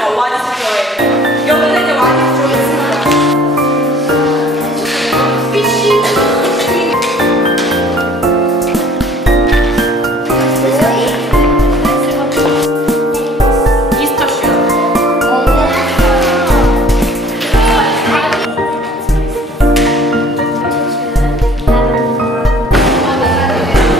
있어.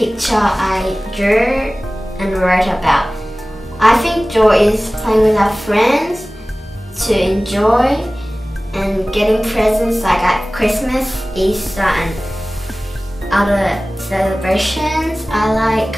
Picture I drew and wrote about. I think joy is playing with our friends to enjoy and getting presents like at Christmas, Easter, and other celebrations. I like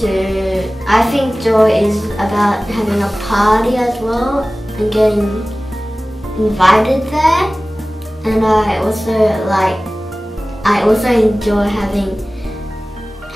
to. I think joy is about having a party as well and getting invited there and I also like I also enjoy having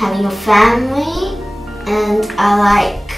having a family and I like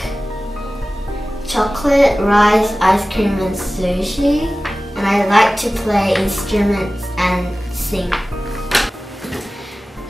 chocolate, rice, ice cream and sushi and I like to play instruments and sing.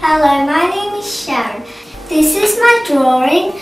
Hello, my name is Sharon. This is my drawing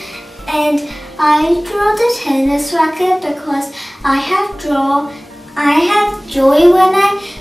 and I draw the tennis racket because I have draw I have joy when I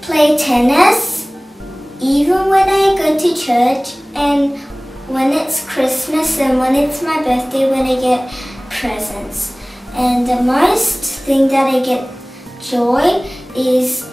play tennis, even when I go to church and when it's Christmas and when it's my birthday when I get presents. And the most thing that I get joy is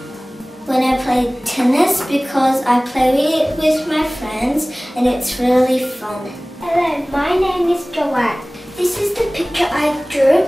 when I play tennis because I play it with my friends and it's really fun. Hello, my name is Joanne. This is the picture I drew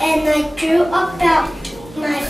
and I drew about my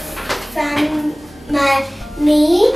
fam, my me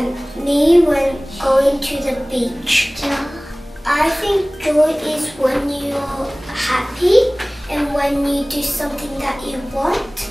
and, and me when going to the beach. I think joy is when you're happy and when you do something that you want.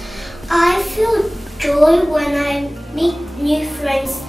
I feel joy when I meet new friends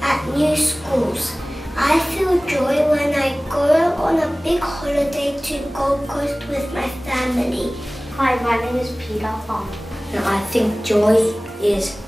at new schools. I feel joy when I go on a big holiday to Gold Coast with my family. Hi, my name is Peter Fong. And I think joy is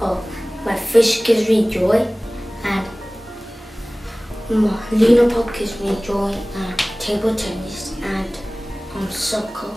oh my fish gives me joy and my Luna Park gives me joy and table tennis and um soccer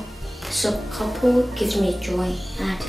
soccer gives me joy and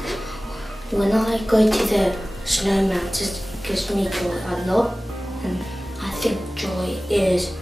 when I go to the snow mountains it gives me joy a lot and I think joy is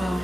um,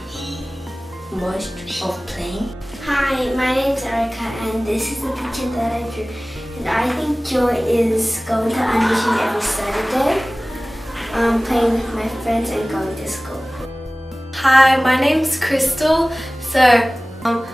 most of playing. Hi, my name is Erica and this is the picture that I drew. I think joy is going to audition every Saturday, um, playing with my friends and going to school. Hi, my name's Crystal. So, um,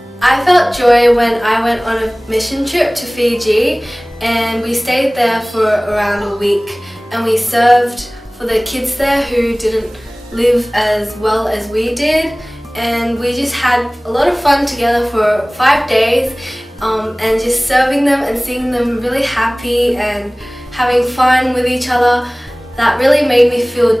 I felt joy when I went on a mission trip to Fiji and we stayed there for around a week and we served for the kids there who didn't live as well as we did and we just had a lot of fun together for five days um, and just serving them and seeing them really happy and having fun with each other that really made me feel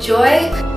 joy.